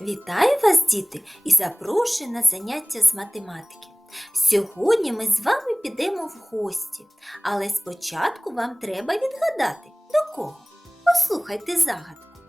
Вітаю вас, діти, і запрошую на заняття з математики. Сьогодні ми з вами підемо в гості, але спочатку вам треба відгадати, до кого. Послухайте загадку.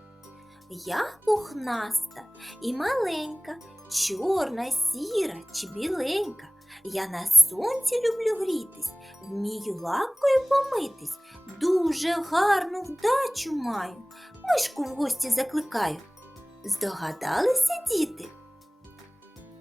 Я пухнаста і маленька, чорна, сіра чи біленька. Я на сонці люблю грітись, вмію лапкою помитись, дуже гарну вдачу маю. Мишку в гості закликаю. Здогадалися, діти?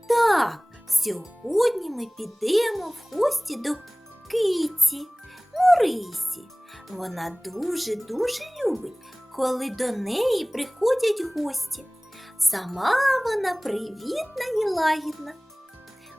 Так, сьогодні ми підемо в гості до киці Морисі. Вона дуже-дуже любить, коли до неї приходять гості. Сама вона привітна і лагідна.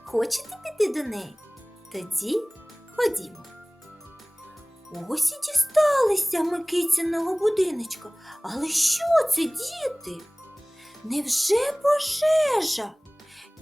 Хочете піти до неї? Тоді ходімо. Ось і дісталися ми кицяного будиночка. Але що це, діти? Невже пожежа?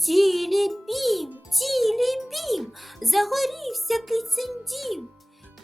Тілі бім, тілі бім, загорівся кицин дім.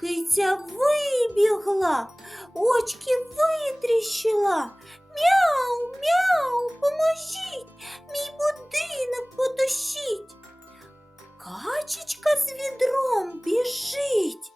Киця вибігла, очки витріщила. Мяу, мяу, поможіть, мій будинок потушіть. Качечка з відром біжить,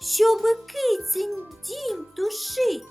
щоби кицин дім тушить.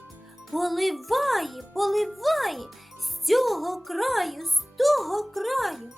Поливає, поливає з цього краю, з того краю.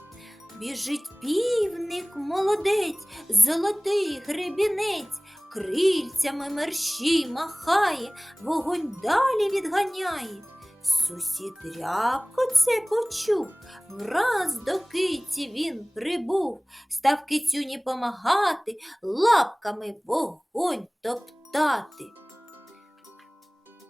Біжить півник молодець, золотий гребінець, крильцями мерщій махає, вогонь далі відганяє. Сусід рябко це почув, враз до киці він прибув, став кицюні помагати, лапками вогонь топтати.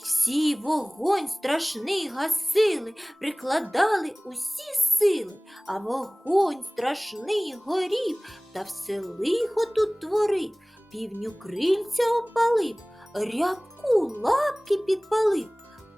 Всі вогонь страшний гасили, прикладали усі сили, а вогонь страшний горів та все лихо тут творив, півню крильця опалив, рябку лапки підпалив,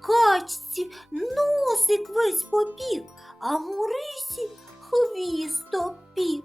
качці носик весь попік, а мурисі хвіст опік.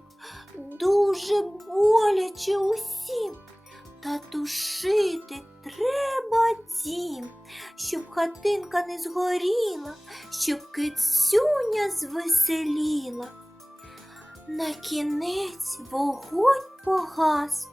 Дуже боляче усім. Та тушити треба дім, щоб хатинка не згоріла, щоб кицюня звеселіла. На кінець вогонь погас.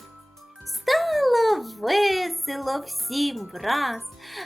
Стало весело всім враз,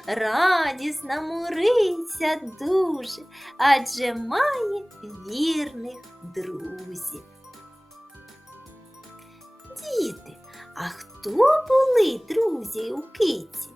радісна муриця дуже, адже має вірних друзів. Діти, а хто були друзі у киці?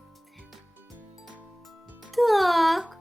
Так,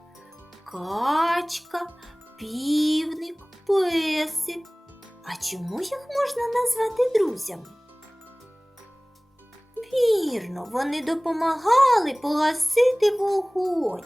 качка, півник, песик. А чому їх можна назвати друзями? Вірно, вони допомагали погасити вогонь.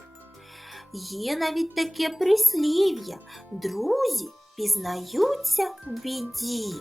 Є навіть таке прислів'я друзі пізнаються в біді.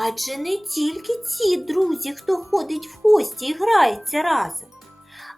Адже не тільки ті друзі, хто ходить в гості і грається разом,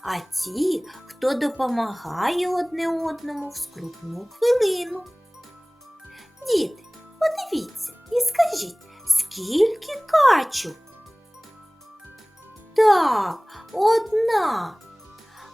а ті, хто допомагає одне одному в скрутну хвилину. Діти, подивіться і скажіть, скільки качок? Так, одна.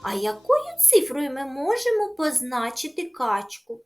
А якою цифрою ми можемо позначити качку?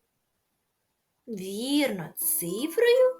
Вірно, цифрою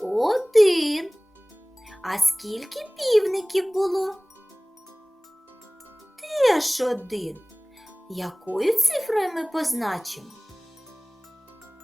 один. А скільки півників було? Теж один. Якою цифрою ми позначимо?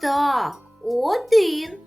Так, один.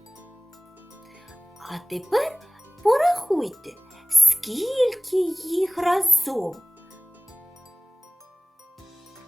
А тепер порахуйте, скільки їх разом.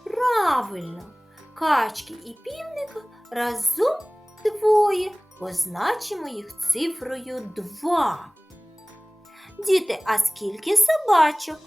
Правильно, качки і півника разом двоє. Позначимо їх цифрою 2. Діти, а скільки собачок?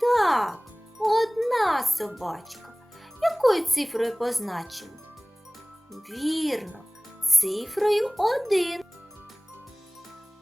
Так, одна собачка. Якою цифрою позначимо? Вірно, цифрою 1.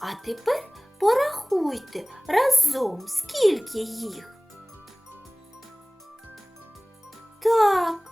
А тепер порахуйте разом, скільки їх. Так,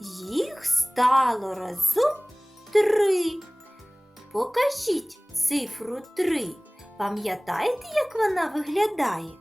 їх стало разом три. Покажіть цифру 3. Пам'ятаєте, як вона виглядає?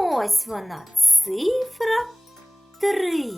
Ось вона, цифра три.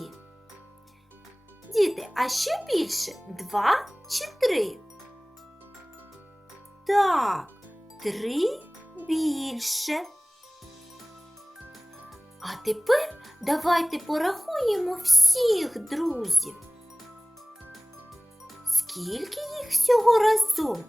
Діти, а що більше? Два чи три? Так, три більше. А тепер давайте порахуємо всіх друзів. Скільки їх всього разом?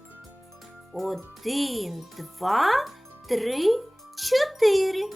Один, два, три, чотири.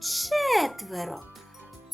Четверо.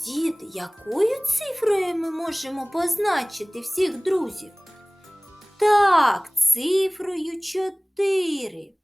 Діти, якою цифрою ми можемо позначити всіх друзів? Так, цифрою 4.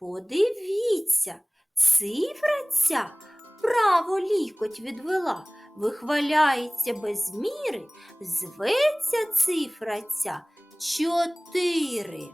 Подивіться, цифра ця вправо лікоть відвела, вихваляється без міри, зветься цифра ця 4.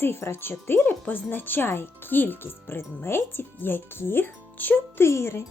Цифра 4 позначає кількість предметів, яких 4.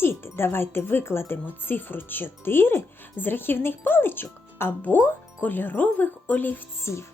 Діти, давайте викладемо цифру 4 з рахівних паличок або кольорових олівців.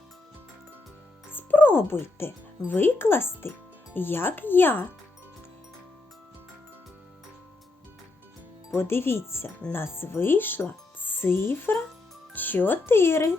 Спробуйте викласти, як я. Подивіться, в нас вийшла цифра 4.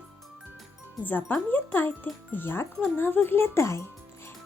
Запам'ятайте, як вона виглядає.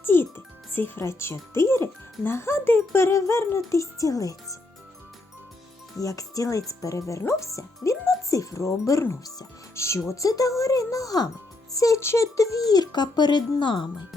Діти, цифра 4 нагадує перевернутий стілець. Як стілець перевернувся, він на цифру обернувся. Що це догори ногами? Це четвірка перед нами.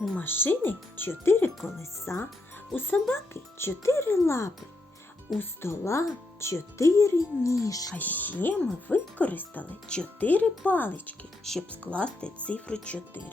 У машини чотири колеса, у собаки чотири лапи, у стола чотири ніжки. А ще ми використали чотири палички, щоб скласти цифру 4.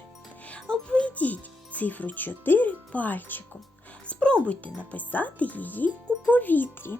Обведіть цифру 4 пальчиком. Спробуйте написати її у повітрі.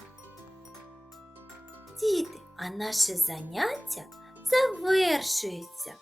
Діти, а наше заняття завершується.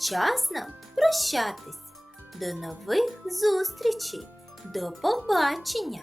Час нам прощатися. До нових зустрічей. До побачення!